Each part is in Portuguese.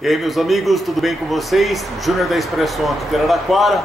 E aí meus amigos, tudo bem com vocês? Júnior da Expressão aqui de Araraquara.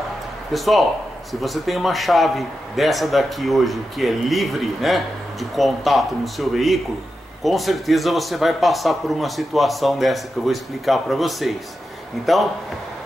Pessoal, se você tem uma chave dessa daqui hoje que é livre né, de contato no seu veículo, com certeza você vai passar por uma situação dessa que eu vou explicar para vocês. Então,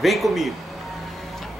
vem comigo.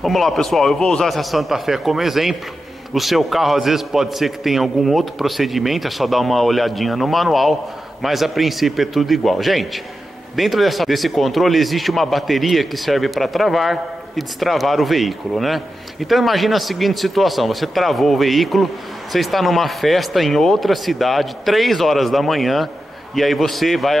Vamos lá pessoal, eu vou usar essa Santa Fé como exemplo. O seu carro às vezes pode ser que tenha algum outro procedimento, é só dar uma olhadinha no manual, mas a princípio é tudo igual. Gente, Dentro dessa, desse controle existe uma bateria que serve para travar e destravar o veículo, né? Então imagina a seguinte situação: você travou o veículo, você está numa festa em outra cidade, 3 horas da manhã, e aí você vai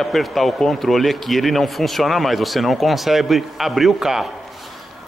apertar o controle aqui, ele não funciona mais, você não consegue abrir o carro.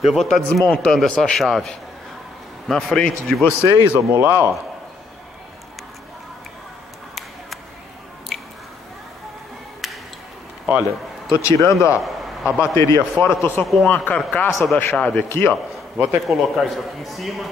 Eu vou estar desmontando essa chave na frente de vocês, vamos lá, ó. Olha, Tô tirando a, a bateria fora, tô só com a carcaça da chave aqui, ó. Vou até colocar isso aqui em cima.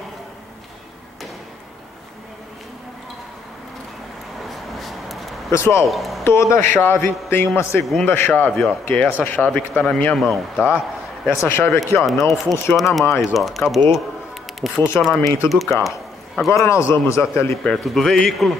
Pessoal, toda chave tem uma segunda chave, ó, que é essa chave que está na minha mão, tá? Essa chave aqui, ó, não funciona mais, ó, acabou o funcionamento do carro. Agora nós vamos até ali perto do veículo.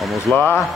Vamos lá.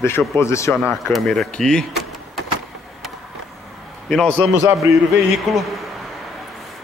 Deixa eu posicionar a câmera aqui e nós vamos abrir o veículo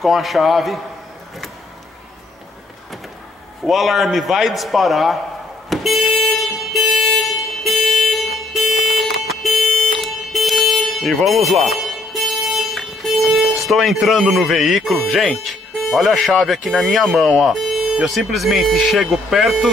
com a chave. O alarme vai disparar. E vamos lá. Estou entrando no veículo. Gente, olha a chave aqui na minha mão, ó. Eu simplesmente chego perto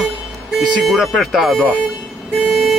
e seguro apertado, ó.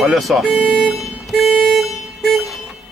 Olha só.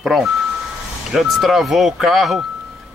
Pronto já destravou o carro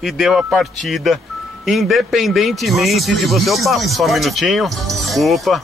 e deu a partida, independentemente de você. Opa, só um minutinho, desculpa.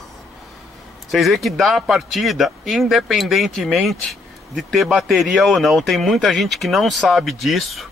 Vocês veem que dá a partida independentemente de ter bateria ou não. Tem muita gente que não sabe disso,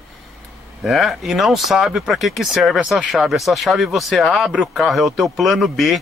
né? E não sabe para que, que serve essa chave. Essa chave você abre o carro, é o teu plano B.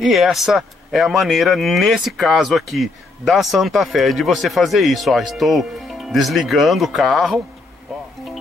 E essa é a maneira, nesse caso aqui, da Santa Fé, de você fazer isso. Ó, estou desligando o carro,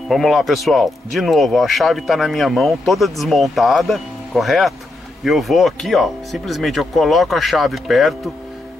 Vamos lá, pessoal. De novo, ó, a chave está na minha mão, toda desmontada, correto? E eu vou aqui, ó, simplesmente eu coloco a chave perto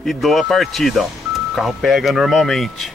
e dou a partida, ó. O carro pega normalmente.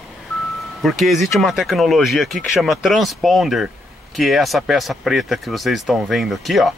Porque existe uma tecnologia aqui que chama transponder, que é essa peça preta que vocês estão vendo aqui, ó.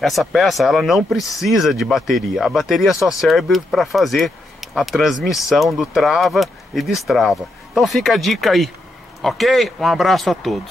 Essa peça, ela não precisa de bateria. A bateria só serve para fazer a transmissão do trava e destrava. Então fica a dica aí. Ok? Um abraço a todos.